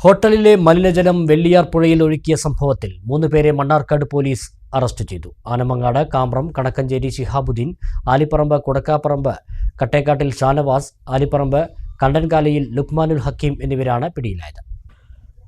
ഹോട്ടലിലെ മലിനജലം വെള്ളിയാർ പുഴയിൽ ഒഴുക്കിയ സംഭവത്തിൽ മൂന്ന് പേരെ മണ്ണാർക്കാട് പോലീസ് അറസ്റ്റ് ചെയ്തു. ആനമങ്ങാട് കാമ്പ്രം കണക്കഞ്ചേരി ശിഹാബുദ്ദീൻ ആലിപ്പറമ്പ് കൊടക്കാപ്പറമ്പ് കട്ടേക്കാട്ടിൽ ഷാനവാസ് ആലിപ്പറമ്പ് കണ്ടൻകാലയിൽ ലുക്മാനുൽ ഹക്കീം എന്നിവരാണ് പിടിയിലായത്.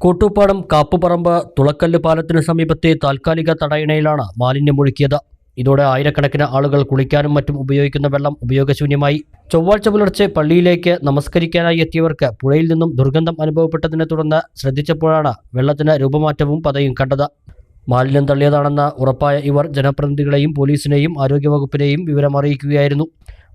കൂട്ടുപാടം കാപ്പുപറമ്പ് തുളക്കല്ല് പാലത്തിനു സമീപത്തെ താൽക്കാലിക തടയണയിലാണ് മാലിന്യമൊഴുക്കിയത് ഇതോടെ ആയിരക്കണക്കിന് ആളുകൾ കുളിക്കാനും മറ്റും ഉപയോഗിക്കുന്ന വെള്ളം ഉപയോഗശൂന്യമായി. ചൊവ്വാഴ്ച പുലർച്ചെ പള്ളിയിലേക്ക് നമസ്കരിക്കാനായി എത്തിയവർക്ക് പുഴയിൽ നിന്നും ദുർഗന്ധം അനുഭവപ്പെട്ടതിനെ തുടർന്ന് ശ്രദ്ധിച്ചപ്പോഴാണ് വെള്ളത്തിന് രൂപമാറ്റവും പതയും കണ്ടത്. മാലിന്യം തള്ളിയതാണെന്ന് ഉറപ്പായ ഇവർ ജനപ്രതിനിധികളെയും പോലീസിനെയും ആരോഗ്യവകുപ്പിനെയും വിവരം അറിയിക്കുകയായിരുന്നു.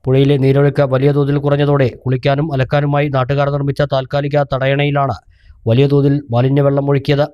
പുഴയിലെ നീരൊഴുക്ക് വലിയ തോതിൽ കുറഞ്ഞതോടെ കുളിക്കാനും അലക്കാനുമായി നാട്ടുകാർ നിർമ്മിച്ച താൽക്കാലിക തടയണയിലാണ് വലിയ തോതിൽ മാലിന്യവെള്ളം ഒഴുക്കിയത്.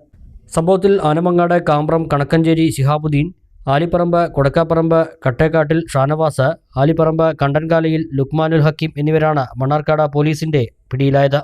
സംഭവത്തിൽ ആനമങ്ങാട് കാമ്പ്രം കണക്കഞ്ചേരി ശിഹാബുദ്ദീൻ ആലിപ്പറമ്പ് കൊടക്കാപ്പറമ്പ് കട്ടേക്കാട്ടിൽ ഷാനവാസ് ആലിപ്പറമ്പ് കണ്ടൻകാലയിൽ ലുക്മാനുൽ ഹക്കീം എന്നിവരാണ് മണ്ണാർക്കാട് പോലീസിന്റെ പിടിയിലായത്.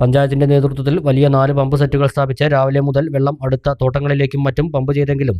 പഞ്ചായത്തിന്റെ നേതൃത്വത്തിൽ വലിയ നാല് പമ്പ് സെറ്റുകൾ സ്ഥാപിച്ച് രാവിലെ മുതൽ വെള്ളം അടുത്ത തോട്ടങ്ങളിലേക്കും മറ്റും പമ്പ് ചെയ്തെങ്കിലും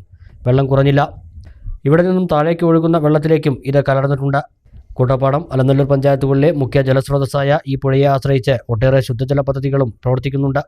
വെള്ളം കുറഞ്ഞില്ല. ഇവിടെ നിന്നും താഴേക്ക് ഒഴുകുന്ന വെള്ളത്തിലേക്കും ഇത് കലർന്നിട്ടുണ്ട്. കൂട്ടപ്പാടം അലനല്ലൂർ പഞ്ചായത്തുകളിലെ മുഖ്യ ജലസ്രോതസ്സായ ഈ പുഴയെ ആശ്രയിച്ച് ഒട്ടേറെ ശുദ്ധജല പദ്ധതികളും പ്രവർത്തിക്കുന്നുണ്ട്.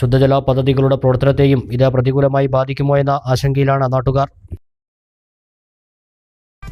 ശുദ്ധജല പദ്ധതികളുടെ പ്രവർത്തനത്തെയും ഇത് പ്രതികൂലമായി ബാധിക്കുമോ എന്ന ആശങ്കയിലാണ് നാട്ടുകാർ.